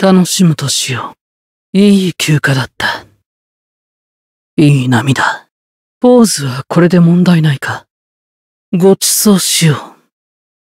楽しむとしよう。いい休暇だった。いい波だ。ポーズはこれで問題ないか。ごちそうしよ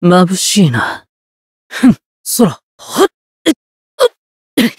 う。眩しいな。ふん、空、はっ、え、っ、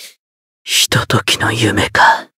ひとときの夢か。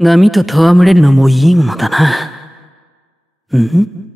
波と戯れるのもいいものだな。ん？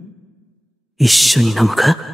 一緒に飲むか？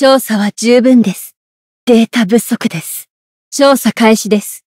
調査は十分です。データ不足です。調査開始です。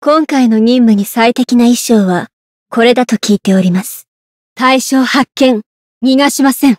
今回の任務に最適な衣装は、これだと聞いております。対象発見。逃がしません。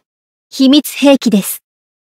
秘密兵器です。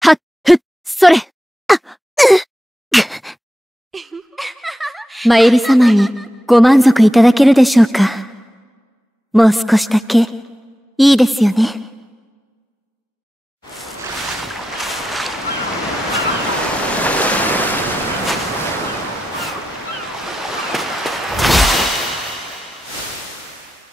はっ、ふっ、それ。あ、うまゆり様にご満足いただけるでしょうかもう少しだけ、いいですよね。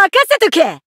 任せとけ。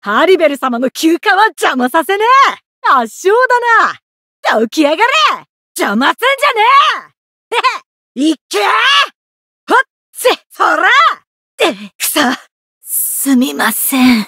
ハリベル様の休暇は邪魔させねえ。圧勝だな。どきやがれ。邪魔すんじゃねえ。へへいっけ。ほっせそら。ってくそ。すみません。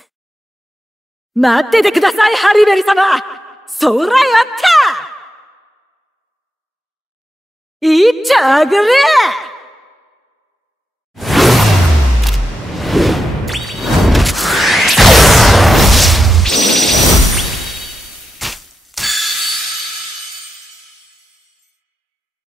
待っててください、ハリベル様。そらやったいっちゃあぐれ。